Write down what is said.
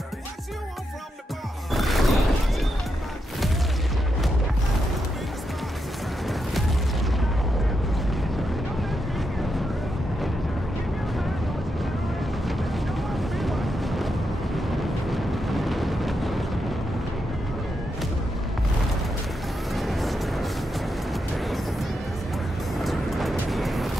shorty.